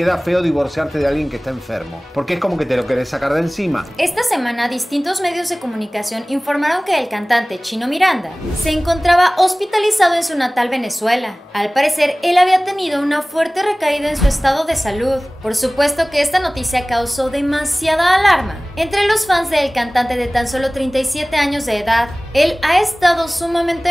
queda feo divorciarte de alguien que está enfermo, porque es como que te lo querés sacar de encima. Esta semana distintos medios de comunicación informaron que el cantante Chino Miranda se encontraba hospitalizado en su natal Venezuela. Al parecer, él había tenido una fuerte recaída en su estado de salud. Por supuesto que esta noticia causó demasiada alarma entre los fans del cantante de tan solo 37 años de edad. Él ha estado sumamente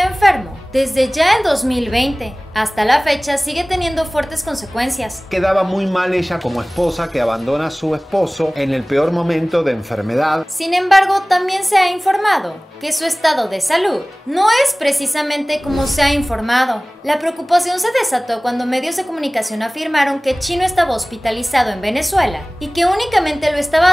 enfermo desde ya en 2020. Hasta la fecha sigue teniendo fuertes consecuencias. Quedaba muy mal ella como esposa que abandona a su esposo en el peor momento de enfermedad. Sin embargo, también se ha informado que su estado de salud no es precisamente como se ha informado. La preocupación se desató cuando medios de comunicación afirmaron que Chino estaba hospitalizado en Venezuela y que únicamente lo estaba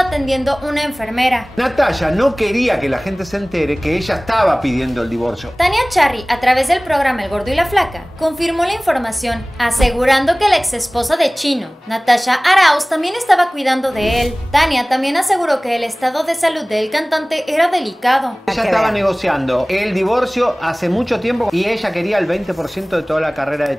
atendiendo una enfermera. Natalia no quería que la gente se entere que ella estaba pidiendo el divorcio. Tania Charry, a través del programa El Gordo y la Flaca, confirmó la información, asegurando que la ex esposa de Chino, Natasha Arauz, también estaba cuidando de él. Tania también aseguró que el estado de salud del cantante era delicado. Ella estaba negociando el divorcio hace mucho tiempo y ella quería el 20% de toda la carrera de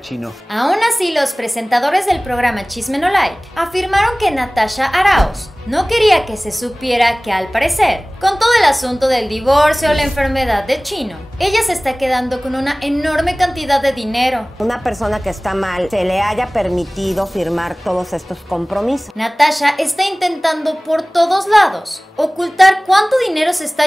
Chino. Aún así, los presentadores del programa Chisme No Like afirmaron que Natasha Arauz no quería que se supiera que al parecer, con todo el asunto del divorcio o la enfermedad de Chino, ella se está quedando con una enorme cantidad de dinero. Una persona que está mal se le haya permitido firmar todos estos compromisos. Natasha está intentando por todos lados ocultar cuánto dinero se está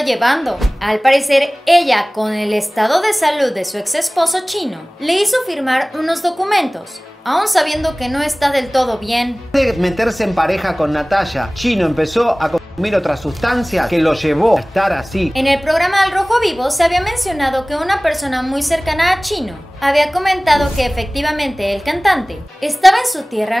llevando. Al parecer, ella, con el estado de salud de su ex esposo chino, le hizo firmar unos documentos aún sabiendo que no está del todo bien. De meterse en pareja con Natalia, Chino empezó a consumir otra sustancia que lo llevó a estar así. En el programa Al Rojo Vivo se había mencionado que una persona muy cercana a Chino había comentado que efectivamente el cantante estaba en su tierra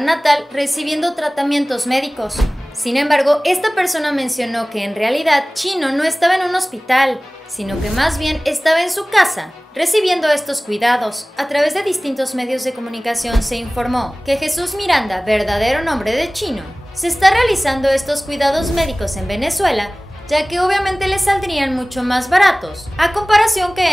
natal recibiendo tratamientos médicos. Sin embargo, esta persona mencionó que en realidad Chino no estaba en un hospital, sino que más bien estaba en su casa, recibiendo estos cuidados. A través de distintos medios de comunicación se informó que Jesús Miranda, verdadero nombre de Chino, se está realizando estos cuidados médicos en Venezuela ya que obviamente le saldrían mucho más baratos, a comparación que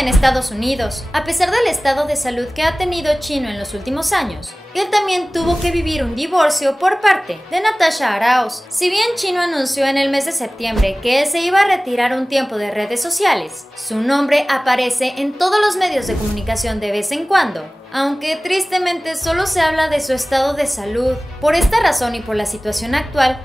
en Estados Unidos. A pesar del estado de salud que ha tenido Chino en los últimos años, él también tuvo que vivir un divorcio por parte de Natasha Arauz. Si bien Chino anunció en el mes de septiembre que se iba a retirar un tiempo de redes sociales, su nombre aparece en todos los medios de comunicación de vez en cuando, aunque tristemente solo se habla de su estado de salud. Por esta razón y por la situación actual,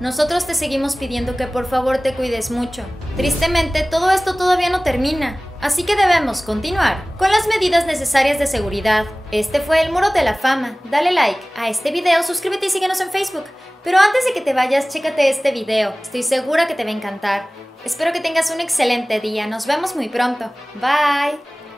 nosotros te seguimos pidiendo que por favor te cuides mucho. Tristemente, todo esto todavía no termina. Así que debemos continuar con las medidas necesarias de seguridad. Este fue el Muro de la Fama. Dale like a este video, suscríbete y síguenos en Facebook. Pero antes de que te vayas, chécate este video. Estoy segura que te va a encantar. Espero que tengas un excelente día. Nos vemos muy pronto. Bye.